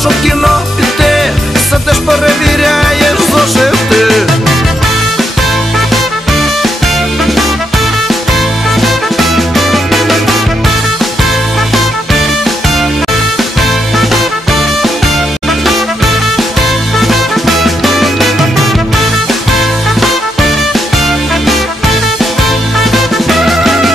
щоб в кіно піти, сидиш перевіряєш зошити.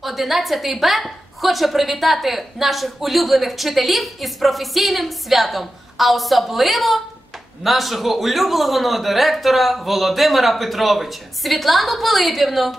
Одинадцятий Б хоче привітати наших улюблених вчителів із професійним святом, а особливо Нашого улюбленого директора Володимира Петровича. Світлану Пилипівну.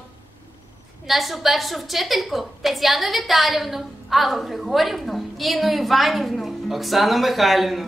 Нашу першу вчительку Тетяну Віталівну, Аллу Григорівну, Інну Іванівну, Оксану Михайлівну.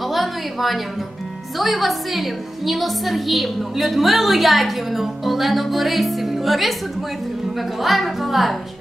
Олену Іванівну, Зою Васильівну, Ніну Сергіївну, Людмилу Яківну, Олену Борисівну, Ларису Дмитрівну, Миколая Миколайовича,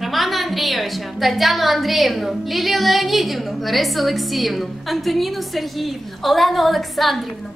Романа Андрійовича, Тетяну Андріївну, Лілію Леонідівну, Ларису Олексіївну, Антоніну Сергіївну. Олену Олександрівну.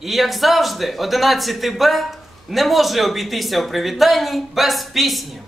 І як завжди, 11 Б не може обійтися у привітанні без пісні.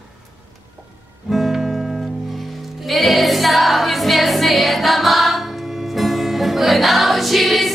Перестав известные дома, мы научились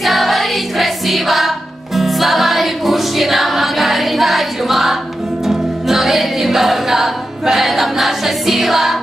этом наша сила,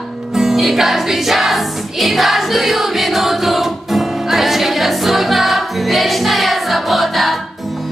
и каждый час, и каждую минуту, о чем-то суток вечная забота,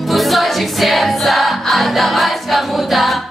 кусочек сердца отдавать кому-то.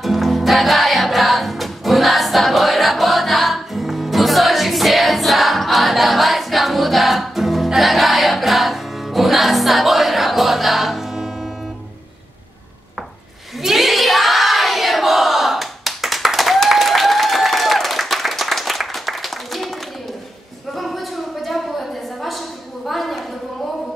Такая, брат, у нас с тобой работа, кусочек сердца отдавать кому-то. Такая, брат, у нас с тобой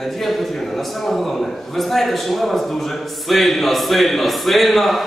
Надія Петрівна, на саме головне, ви знаєте, що ми вас дуже сильно, сильно, сильно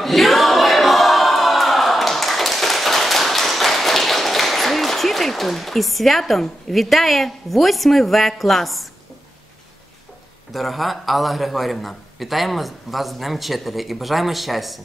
Свою вчительку із святом вітає 8 В клас. Дорога Алла Григорівна, вітаємо вас з Днем Вчителя і бажаємо щастя.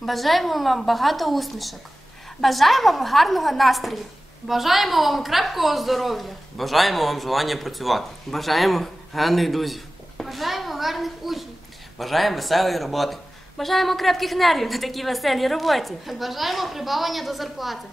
Бажаємо вам багато усмішок. Бажаємо вам гарного настрою. Бажаємо вам крепкого здоров'я. Бажаємо вам желання працювати. Бажаємо гарних друзів. Бажаємо гарних учнів. Бажаємо веселої роботи. Бажаємо крепких нервів на такій веселій роботі. Бажаємо прибавлення до зарплати.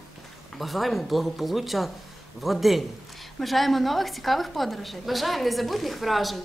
Бажаємо благополуччя в родині. Бажаємо нових цікавих подорожей. Бажаємо незабутніх вражень.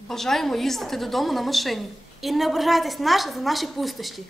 Бажаємо їздити додому на машині. І не ображайтесь наше за наші пустощі.